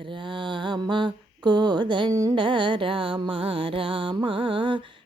राम कोदण्ड राम राम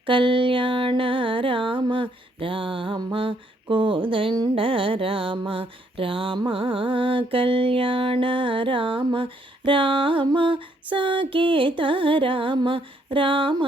कल्याण राम राम கோதண்ட ராம ராம கல்யாண ராம ராம சாகேத ராம ராம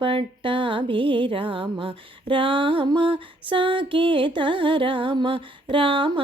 பட்டாபிராம ராம சாகேத ராம ராம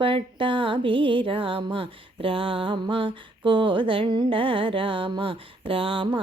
பட்டாபிராம ராம கோதண்ட ராம ராம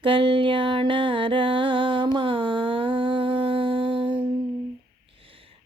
கல்யாண ராமா.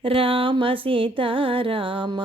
రామ సీతారామ.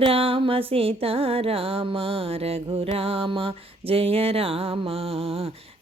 రామ సీతారామ రఘురామ జయ రామ.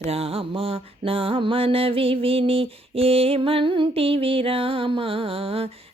రామ నా మనవి విని ఏమంటివి రామ?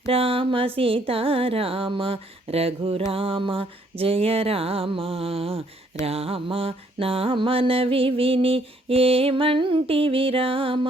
రామ సీతారామ రఘురామ జయ రామ. రామ నా మనవి విని ఏమంటివి రామ?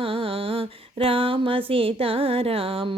రామ సీతారామ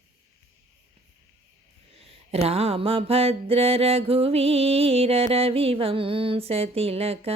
रामभद्ररघुवीररविवंसतिलक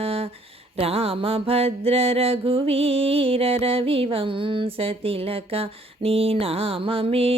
रामभद्ररघुवीररविवंसतिलक नीनाममे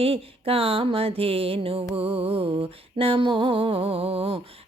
कामधेनुवो नमो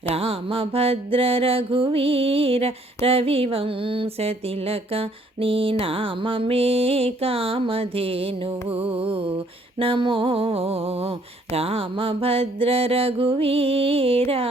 రామభద్ర రఘువీర రవివంశతిలక నీ నామమే కామధేనువు. నమో రామభద్ర రఘువీరా.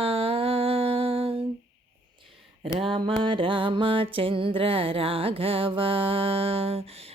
రామ రామచంద్ర రాఘవ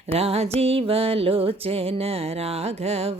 రాజీవలోచన రాఘవ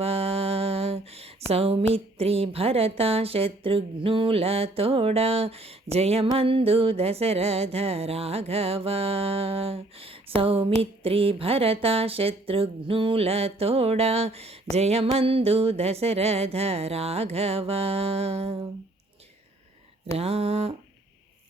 సౌమిత్రి భరత శత్రుఘ్నుల తోడ జయమందు దశరథ రాఘవ సౌమిత్రి భరత శత్రుఘ్నుల తోడ జయమందు దశరథ రాఘవ. రా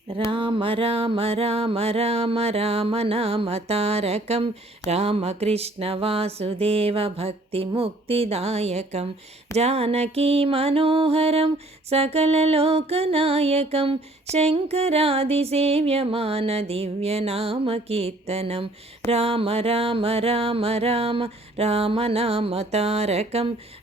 రామ రామ రామ రామ రామ నామ తారకం. రామకృష్ణ వాసుదేవ భక్తి ముక్తిదాయకం జానకీ మనోహరం సకలలోకనాయకం శంకరాదిసేవ్యమాన దివ్యనామకీర్తనం రామ రామ రామ రామ రామ నామ తారకం.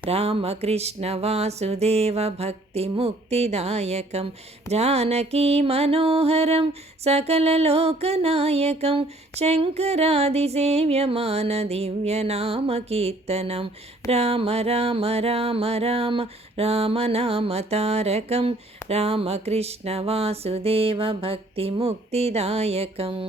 రామకృష్ణ వాసుదేవ భక్తి ముక్తిదాయకం జానకీ మనో మనోహరం सकललोकनायकं शङ्करादिसेव्यमान दिव्यनामकीर्तनं राम राम राम राम रामनामतारकं रामकृष्णवासुदेवभक्तिमुक्तिदायकम्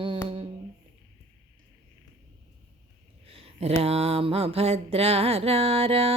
రామభద్ర రారా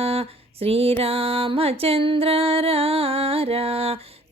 శ్రీరామచంద్ర రారా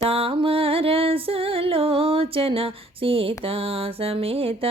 తామరసలోచన సీతా సమేత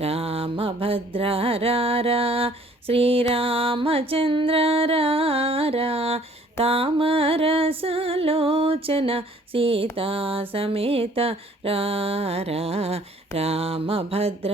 రామభద్ర రారా శ్రీరామచంద్ర తామరసలోచన సీతా సమేత రారా. రామభద్ర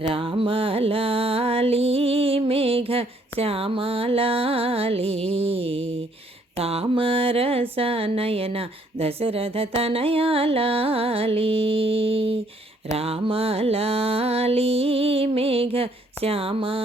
రామలాలి మేఘ శ్యామలాలి. తామరస నయన దశరథ తనయాలి రామలాలి మేఘ శ్యామలాలి.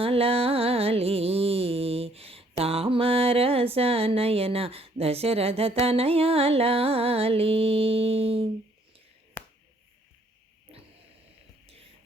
తామరస నయన దశరథ తనయాలి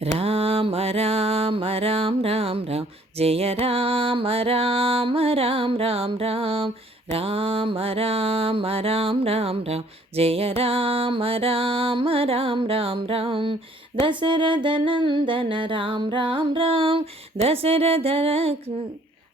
రామ రామ రామ రామ రామ జయ రామ రామ రామ రామ రామ రామ రామ రామ రామ రామ జయ రామ రామ రామ రామ రామ దశరథ నందన రామ రామ రామ దశరథ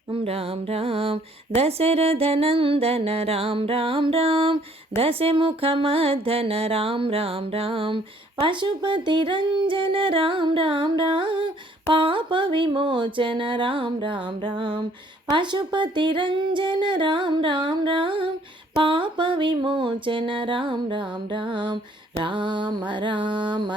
రామ్ రామ్ దశరథనందన రామ్ రామ్ రామ్. దశముఖమర్దన రామ్ రామ్ రామ్. పశుపతి రంజన రామ్ రామ్ రామ్. పాప విమోచన రామ్ రామ్ రామ్. పశుపతి రంజన రామ్ రామ్ రామ్. పాప విమోచన రామ్ రామ్ రామ్ రామ రామ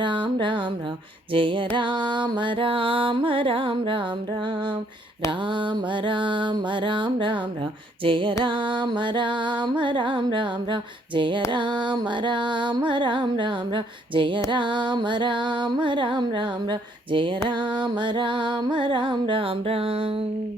రామ్ రామ్ రామ్ జయ రామ రామ రామ్ రామ్ రామ్ రామ రామ రామ్ రామ్ రామ్ జయ రామ రామ రామ్ రామ్ రామ్ జయ రామ రామ రామ్ రామ్ రామ్ జయ రామ రామ రామ్ రామ్ రామ్ జయ రామ రామ రామ్ రామ్ రామ్.